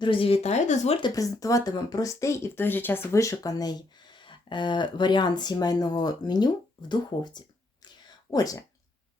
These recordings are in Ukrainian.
Друзі, вітаю! Дозвольте презентувати вам простий і в той же час вишуканий е, варіант сімейного меню в духовці. Отже,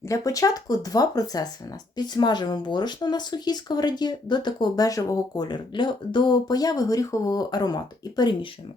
для початку два процеси у нас. Підсмажимо борошно на сухій сковороді до такого бежевого кольору, для, до появи горіхового аромату і перемішуємо.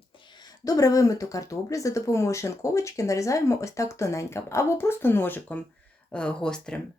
Добре вимиту картоплю за допомогою шинковочки нарізаємо ось так тоненько, або просто ножиком е, гострим.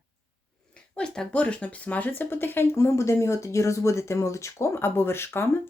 Ось так, борошно підсмажиться потихеньку. Ми будемо його тоді розводити молочком або вершками,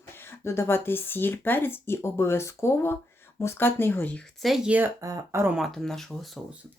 додавати сіль, перець і обов'язково мускатний горіх. Це є е, ароматом нашого соусу.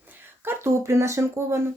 Картоплю нашинковану.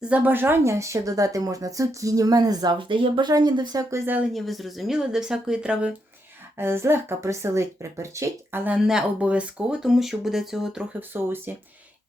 За бажання ще додати можна цукіні. В мене завжди є бажання до всякої зелені, ви зрозуміли, до всякої трави. Е, Злегка приселить, приперчить, але не обов'язково, тому що буде цього трохи в соусі.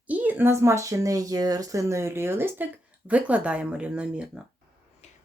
І на змащений е, рослинною олією листик викладаємо рівномірно.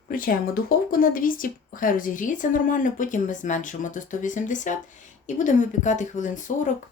Включаємо духовку на 200, хай розігріється нормально, потім ми зменшимо до 180 і будемо випікати хвилин 40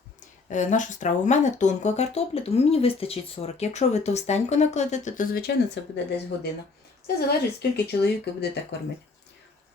е, нашу страву. У мене тонка картопля, тому мені вистачить 40. Якщо ви товстенько накладете, то, звичайно, це буде десь година. Це залежить, скільки чоловік ви будете кормити.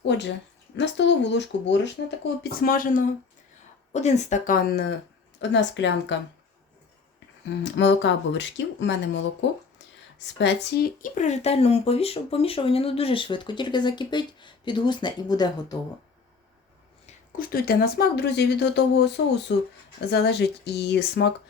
Отже, на столову ложку борошна такого підсмаженого, один стакан, е, одна склянка молока або вершків, у мене молоко спеції і при ретельному помішуванні ну, дуже швидко, тільки закипить, підгусне і буде готово. Куштуйте на смак, друзі, від готового соусу залежить і смак,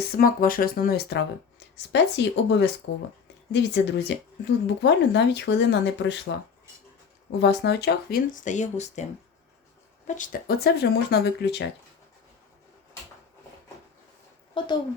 смак вашої основної страви. Спеції обов'язково. Дивіться, друзі, тут буквально навіть хвилина не пройшла. У вас на очах він стає густим. Бачите, оце вже можна виключати. Готово.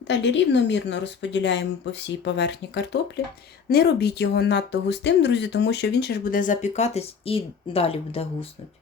Далі рівномірно розподіляємо по всій поверхні картоплі. Не робіть його надто густим, друзі, тому що він ще ж буде запікатись і далі буде гуснути.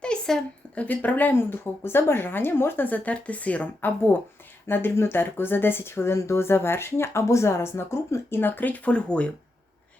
Та й все. Відправляємо в духовку. За бажання можна затерти сиром або на дрібну терку за 10 хвилин до завершення, або зараз на крупну і накрить фольгою,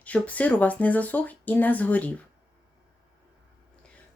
щоб сир у вас не засох і не згорів.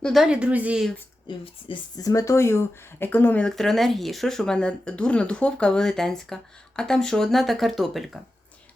Ну, далі, друзі, з метою економії електроенергії, що ж у мене дурно духовка велетенська, а там що одна та картопелька.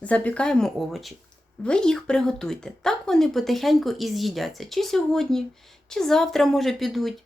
Запікаємо овочі. Ви їх приготуйте. Так вони потихеньку і з'їдяться. Чи сьогодні, чи завтра, може, підуть.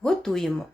Готуємо.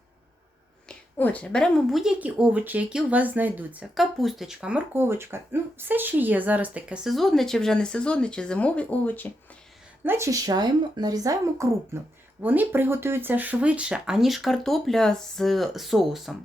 Отже, беремо будь-які овочі, які у вас знайдуться. Капусточка, морковочка, ну, все, що є зараз таке сезонне, чи вже не сезонне, чи зимові овочі. Начищаємо, нарізаємо крупно вони приготуються швидше, аніж картопля з соусом.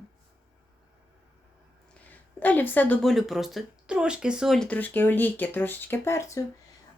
Далі все до болю просто. Трошки солі, трошки олійки, трошечки перцю.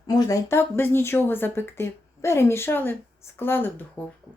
Можна і так без нічого запекти. Перемішали, склали в духовку.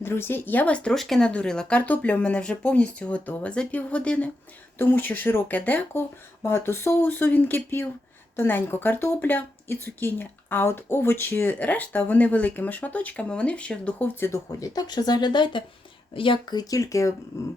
Друзі, я вас трошки надурила. Картопля в мене вже повністю готова за півгодини, тому що широке деко, багато соусу він кипів, тоненько картопля і цукіні. А от овочі решта, вони великими шматочками, вони ще в духовці доходять. Так що заглядайте, як тільки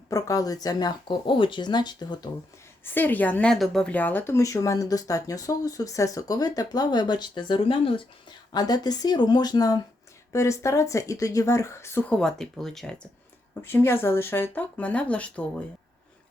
прокалуються м'яко овочі, значить готово. Сир я не додавала, тому що в мене достатньо соусу, все соковите, плаває, бачите, зарум'янилось. А дати сиру можна перестаратися, і тоді верх суховатий виходить. В общем, я залишаю так, мене влаштовує.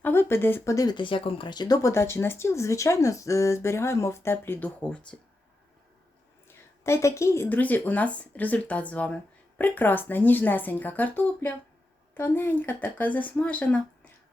А ви подивитесь, як вам краще. До подачі на стіл, звичайно, е, зберігаємо в теплій духовці. Та й такий, друзі, у нас результат з вами. Прекрасна, ніжнесенька картопля, тоненька, така засмажена,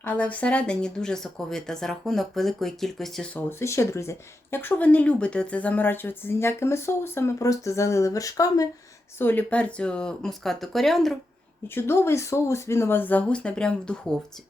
але всередині дуже соковита за рахунок великої кількості соусу. Ще, друзі, якщо ви не любите це заморачуватися з ніякими соусами, просто залили вершками, солі, перцю, мускату, коріандру. І чудовий соус він у вас загусне прямо в духовці.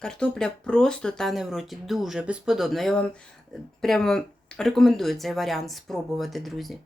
Картопля просто тане в роті, дуже безподобно. Я вам е, прямо рекомендую цей варіант спробувати, друзі.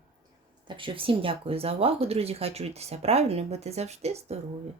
Так що всім дякую за увагу, друзі. Хачуйтеся правильно, будьте завжди здорові.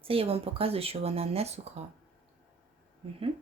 Це я вам показую, що вона не суха. Угу.